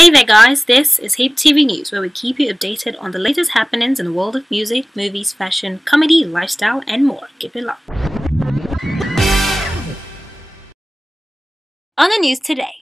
Hey there guys, this is Hip TV News where we keep you updated on the latest happenings in the world of music, movies, fashion, comedy, lifestyle and more. Keep it locked. On the news today,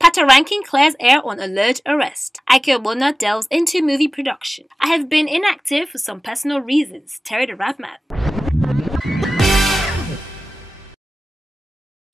Patoranking clears air on alleged arrest. IK Ogbonna delves into movie production. I have been inactive for some personal reasons, Terry tha Rapman.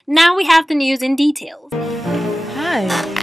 Now we have the news in details. Hi.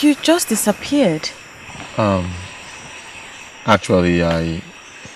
You just disappeared. Um, actually, I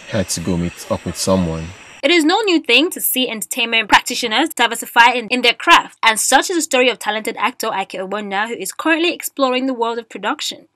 had to go meet up with someone. It is no new thing to see entertainment practitioners diversify in, in their craft, and such is the story of talented actor IK Ogbonna, who is currently exploring the world of production.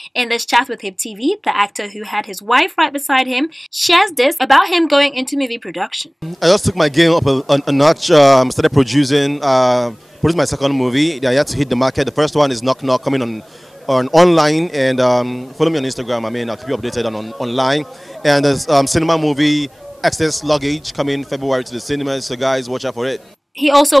In this chat with Hip TV, the actor who had his wife right beside him shares this about him going into movie production. I just took my game up a, a, a notch, um, started producing, uh, produced my second movie. I had to hit the market. The first one is Knock Knock coming on on online and um, follow me on Instagram. I mean, I'll keep you updated on, on online. And there's um, cinema movie Excess Luggage coming February to the cinemas. So guys, watch out for it. He also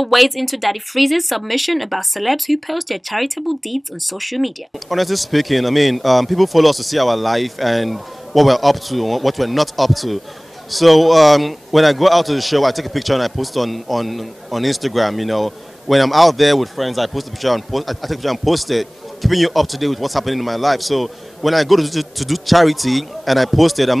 wades into Daddy Freeze's submission about celebs who post their charitable deeds on social media. Honestly speaking, I mean, um, people follow us to see our life and what we're up to, what we're not up to. So um, when I go out to the show, I take a picture and I post on, on, on Instagram, you know. When I'm out there with friends, I post a picture and post, I take a picture and post it, keeping you up to date with what's happening in my life. So when I go to, to, to do charity and I post it, I'm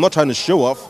not trying to show off.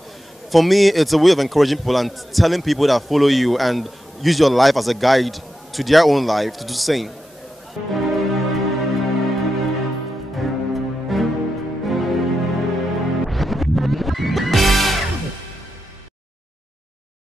For me, it's a way of encouraging people and telling people that follow you and use your life as a guide to their own life to do the same.